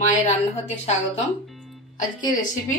মায়ের রান্নাঘরতে স্বাগতম। আজকে রেসিপি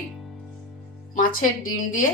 মাছের ডিম দিয়ে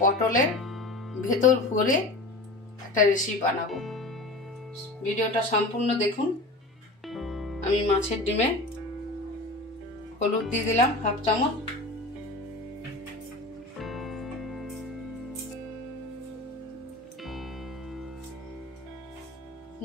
পটলের ভেতর ভরে একটা রেসিপি বানাবো। ভিডিওটা সম্পূর্ণ দেখুন। আমি মাছের ডিমে হলুদ দিয়ে দিলাম হাফ চামচ।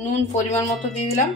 নুন পরিমাণ মতো দিয়ে দিলাম।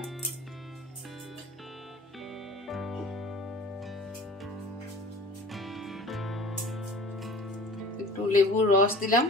রস দিলাম।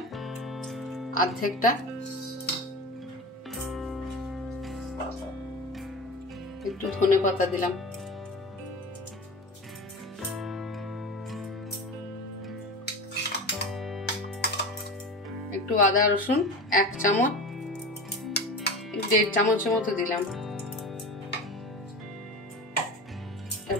অর্ধেকটা একটু ধনে পাতা দিলাম। একটু আদা, রসুন, এক চামচ, দেড় চামচের মতো দিলাম।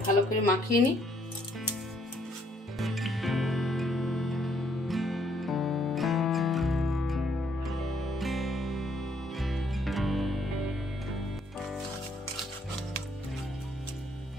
ভালো করে মাখিয়ে নিই।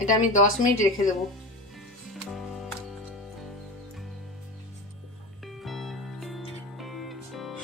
এটা আমি দশ মিনিট রেখে দেবো।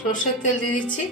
সর্ষের তেল দিয়ে দিচ্ছি।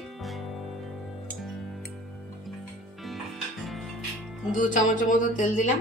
দু চামচের মতো তেল দিলাম।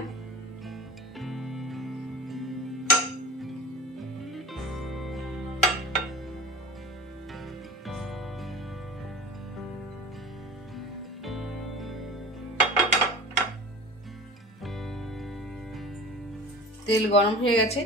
তেল গরম হয়ে গেছে।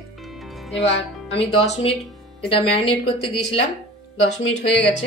এবার আমি দশ মিনিট এটা ম্যারিনেট করতে দিয়েছিলাম। দশ মিনিট হয়ে গেছে।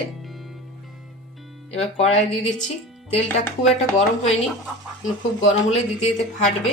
এবার কড়াই দিয়ে দিচ্ছি। তেলটা খুব একটা গরম হয়নি। খুব গরম হলে দিতে দিতে ফাটবে।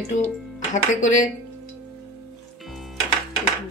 একটু হাতে করে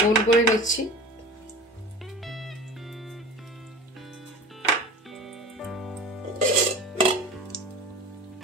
গোল করে নিচ্ছি।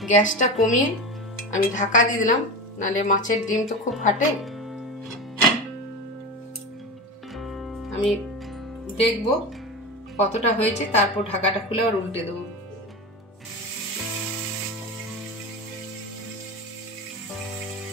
গ্যাসটা কমিয়ে আমি ঢাকা দিয়ে দিলাম নালে মাছের ডিম তো খুব ফাটে। আমি দেখব কতটা হয়েছে, তারপর ঢাকাটা খুলে আবার উল্টে দেবো।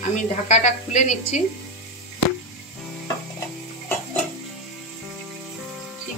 আমি ঢাকাটা খুলে নিচ্ছি।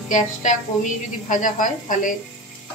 গ্যাসটা কমিয়ে যদি ভাজা হয়, তাহলে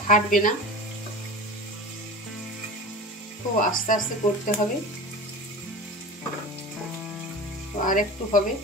ফাটবে না। খুব আস্তে আস্তে করতে হবে। আর একটু হবে।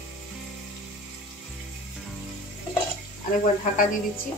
আরেকবার ঢাকা দিয়ে দিচ্ছি।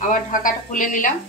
আবার ঢাকাটা খুলে নিলাম।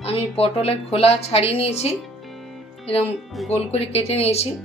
আমি পটলের খোলা ছাড়িয়ে নিয়েছি। এরকম গোল করে কেটে নিয়েছি।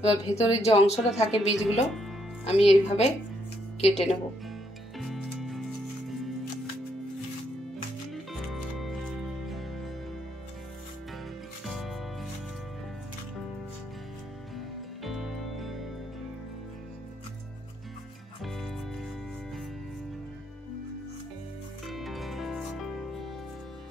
এবার ভেতরের যে অংশটা থাকে বীজগুলো, আমি এইভাবে কেটে নেব।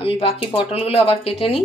আমি বাকি পটলগুলো আবার কেটে নিই।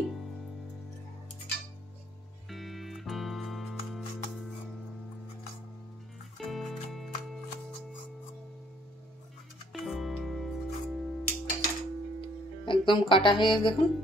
একদম কাটা হয়ে গেছে, দেখুন।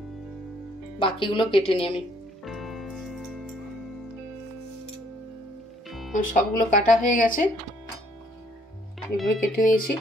বাকিগুলো কেটে নিই আমি। সবগুলো কাটা হয়ে গেছে। এভাবে কেটে নিয়েছি।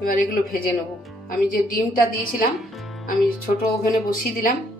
এবার এগুলো ভেজে নেব। আমি যে ডিমটা দিয়েছিলাম, আমি ছোট ওভেনে বসিয়ে দিলাম।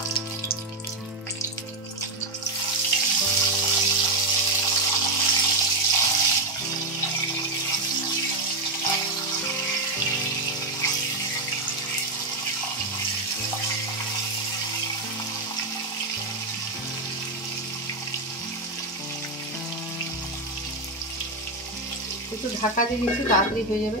একটু ঢাকা দিয়ে দিচ্ছি, তাড়াতাড়ি হয়ে যাবে।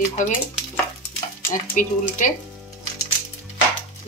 এইভাবে এক পিঠ উল্টে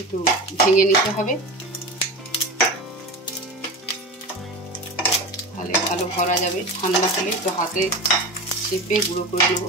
একটু ভেঙে নিতে হবে। তাহলে ভালো ভরা যাবে। ঠান্ডা হলে একটু হাতে চেপে গুঁড়ো করে নেব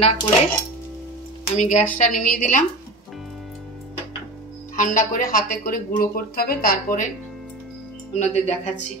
ঠান্ডা করে আমি গ্যাসটা নিমিয়ে দিলাম। ঠান্ডা করে হাতে করে গুঁড়ো করতে হবে, তারপরে ওনাদের দেখাচ্ছি।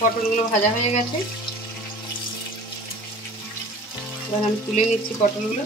পটলগুলো ভাজা হয়ে গেছে। এবার আমি তুলে নিচ্ছি পটলগুলো।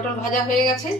পটল ভাজা হয়ে গেছে।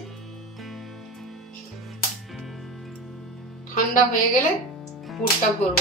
ঠান্ডা হয়ে গেলে পুরটা করব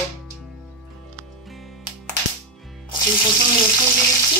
প্রথমে রসুন দিয়ে দিচ্ছি।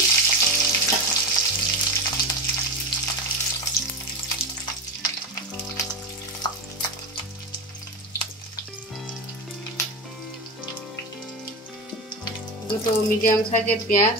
দুটো মিডিয়াম সাইজের পেঁয়াজ,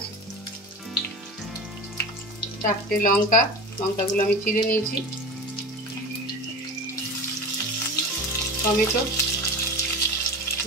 চারটে লঙ্কা লঙ্কাগুলো আমি চিড়ে নিয়েছি। টমেটো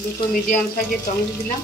দুটো মিডিয়াম সাইজের টমেটো দিলাম।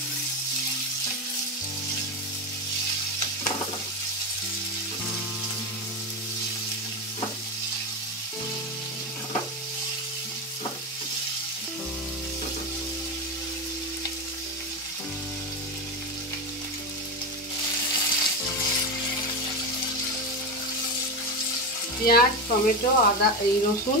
পেঁয়াজ, টমেটো, আদা, এই রসুন,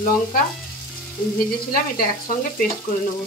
লঙ্কা ভেজেছিলাম, এটা একসঙ্গে পেস্ট করে নেব।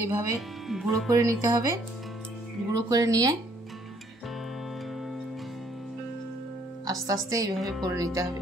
এইভাবে গুঁড়ো করে নিতে হবে। গুঁড়ো করে নিয়ে আস্তে আস্তে এইভাবে করে নিতে হবে।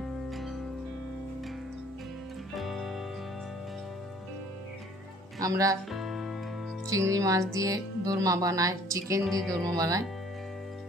আমরা চিংড়ি মাছ দিয়ে দোরমা বানাই, চিকেন দিয়ে দোরমা বানাই।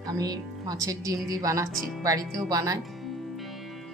আমি মাছের ডিম দিয়ে বানাচ্ছি, বাড়িতেও বানাই।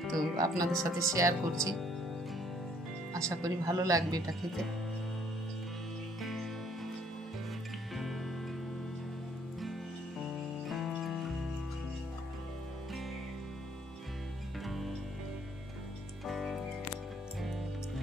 তো আপনাদের সাথে শেয়ার করছি। আশা করি ভালো লাগবে এটা খেতে।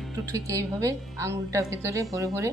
একটু ঠিক এইভাবে আঙুলটা ভেতরে ভরে ভরে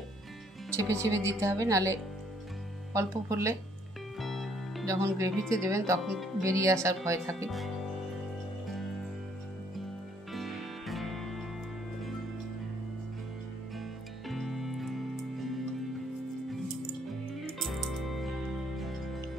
চেপে চেপে দিতে হবে, নালে অল্প করলে যখন গ্রেভিতে দেবেন, তখন বেরিয়ে আসার ভয় থাকে।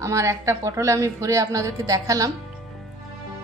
আমার একটা পটল আমি ভরে আপনাদেরকে দেখালাম।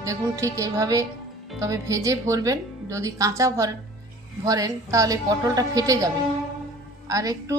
দেখুন ঠিক এইভাবে, তবে ভেজে ভরবেন। যদি কাঁচা ভরেন ভরেন, তাহলে পটলটা ফেটে যাবে। আর একটু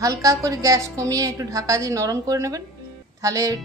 হালকা করে গ্যাস কমিয়ে একটু ঢাকা দিয়ে নরম করে নেবেন। তাহলে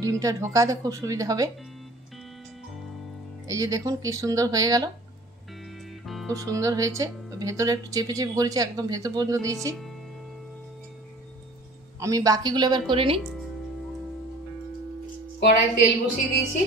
ডিমটা ঢোকাতে খুব সুবিধা হবে। এই যে দেখুন কি সুন্দর হয়ে গেল। খুব সুন্দর হয়েছে। ভেতরে একটু চেপে চেপে করেছি, একদম ভেতর পর্যন্ত দিয়েছি। আমি বাকিগুলো এবার করে নিই। কড়াই তেল বসিয়ে দিয়েছি।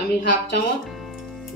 আমি হাফ চামচ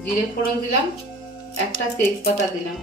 জিরে ফোড়ন দিলাম, একটা তেজপাতা দিলাম।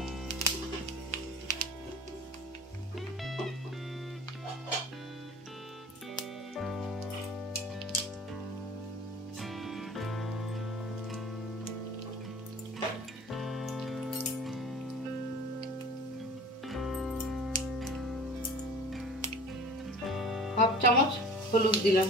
চামচ হলুদ দিলাম।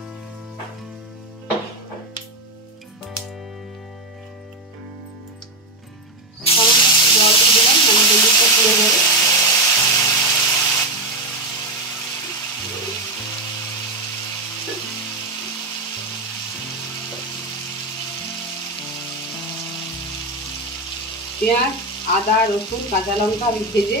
পেঁয়াজ আদা রসুন কাঁচা লঙ্কা আমি ভেজে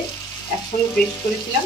একসঙ্গে পেস্ট করেছিলাম।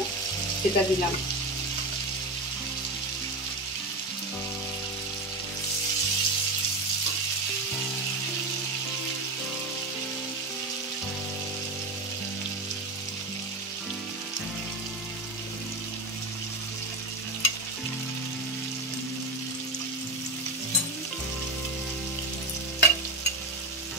সেটা দিলাম।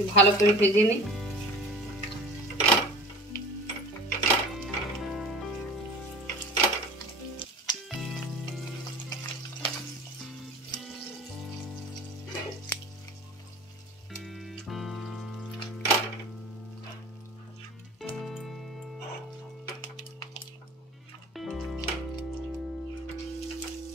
একটু ভালো করে ভেজে নিই।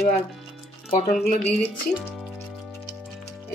এবার পটলগুলো দিয়ে দিচ্ছি।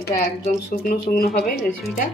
এটা একদম শুকনো শুকনো হবে রেসিপিটা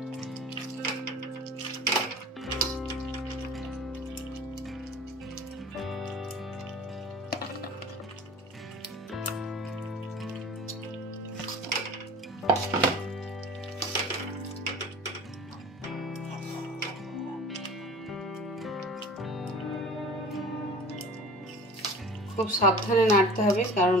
খুব সাবধানে নাড়তে হবে কারণ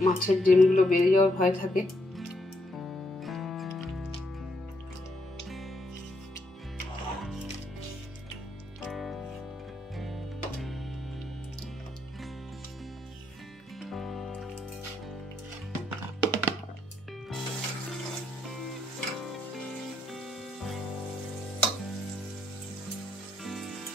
মাছের ডিমগুলো বেরিয়ে যাওয়ার ভয় থাকে।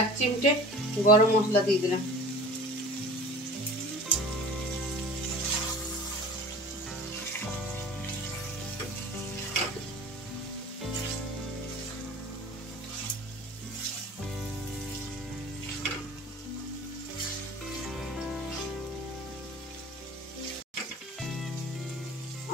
এক চিমটে গরম মশলা দিয়ে দিলাম।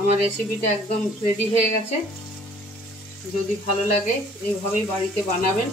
আমার রেসিপিটা একদম রেডি হয়ে গেছে। যদি ভালো লাগে, এইভাবেই বাড়িতে বানাবেন।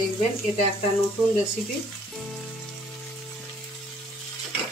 দেখবেন, এটা একটা নতুন রেসিপি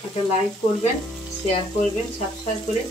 একটা লাইক করবেন শেয়ার করবেন সাবস্ক্রাইব করে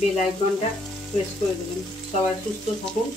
বেল আইকনটা প্রেস করে দেবেন। সবাই সুস্থ থাকুন,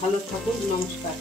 ভালো থাকুন, নমস্কার।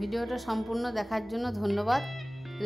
ভিডিওটা সম্পূর্ণ দেখার জন্য ধন্যবাদ।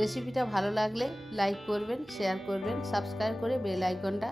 রেসিপিটা ভালো লাগলে লাইক করবেন শেয়ার করবেন সাবস্ক্রাইব করে বেল আইকনটা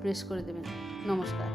প্রেস করে দেবেন। নমস্কার।